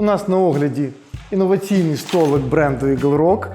У нас на огляді інноваційний столик бренду Eagle Rock.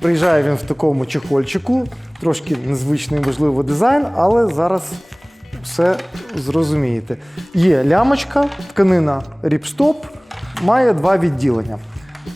Приїжджає він в такому чехольчику, трошки незвичний, можливо, дизайн, але зараз все зрозумієте. Є лямочка, тканина ріпстоп, має два відділення.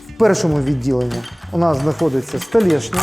В першому відділенні у нас знаходиться столешня,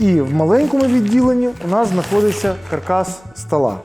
і в маленькому відділенні у нас знаходиться каркас стола.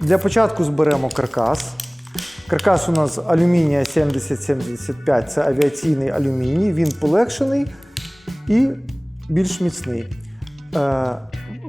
Для початку зберемо каркас. Каркас у нас алюмінія 7075, це авіаційний алюміній, він полегшений і більш міцний. Е,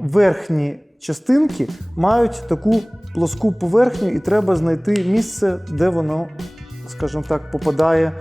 верхні частинки мають таку плоску поверхню, і треба знайти місце, де воно, скажімо так, попадає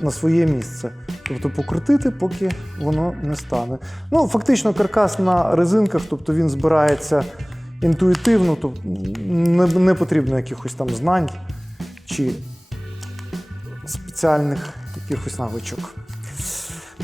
на своє місце. Тобто покрутити, поки воно не стане. Ну, фактично, каркас на резинках, тобто він збирається інтуїтивно, тобто не, не потрібно якихось там знань чи спеціальних якихось навичок.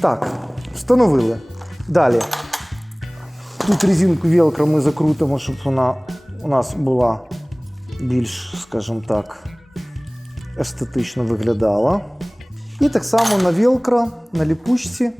Так, встановили. Далі. Тут резинку велкро ми закрутимо, щоб вона у нас була більш, скажімо так, естетично виглядала. І так само на велкро, на ліпучці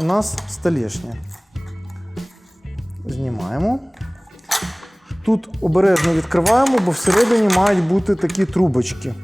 у нас столешня. Знімаємо. Тут обережно відкриваємо, бо всередині мають бути такі трубочки.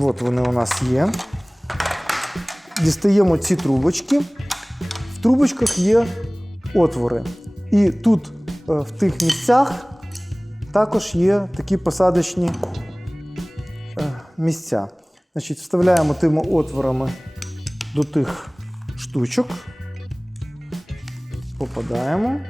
От вони у нас є. Дістаємо ці трубочки. В трубочках є отвори. І тут, е, в тих місцях, також є такі посадочні е, місця. Значить, вставляємо тими отворами до тих штучок. Попадаємо.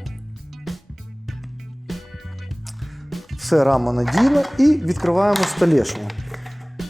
Все рама надійна і відкриваємо столешню.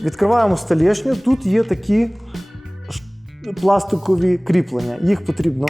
Відкриваємо столешню. Тут є такі пластикові кріплення. Їх потрібно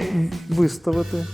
виставити.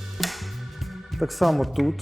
Так само тут.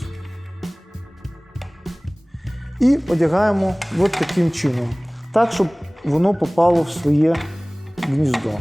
І одягаємо от таким чином. Так, щоб воно попало в своє гніздо.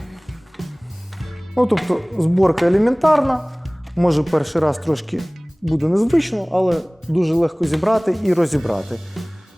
Ну, тобто, зборка елементарна. Може, перший раз трошки буде незвично, але дуже легко зібрати і розібрати.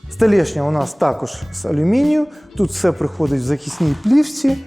Столешня у нас також з алюмінію. Тут все приходить в захисній плівці.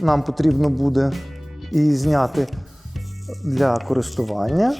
Нам потрібно буде її зняти для користування.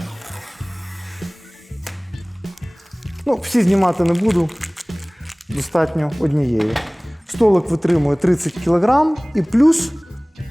Ну, всі знімати не буду, достатньо однієї. Столик витримує 30 кг і плюс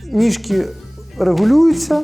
ніжки регулюються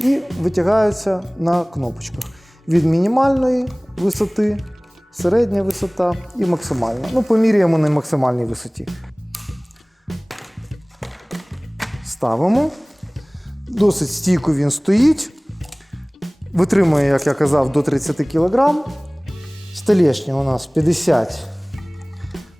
і витягаються на кнопочках. Від мінімальної висоти, середня висота і максимальна. Ну, поміряємо на максимальній висоті. Ставимо. Досить стійко він стоїть. Витримує, як я казав, до 30 кг. Столешня у нас 50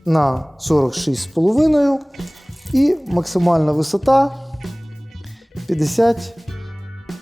на 46,5 і максимальна висота 50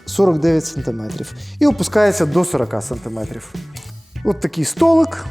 49 см. І опускається до 40 см. От такий столик.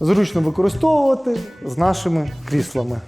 Зручно використовувати з нашими кріслами.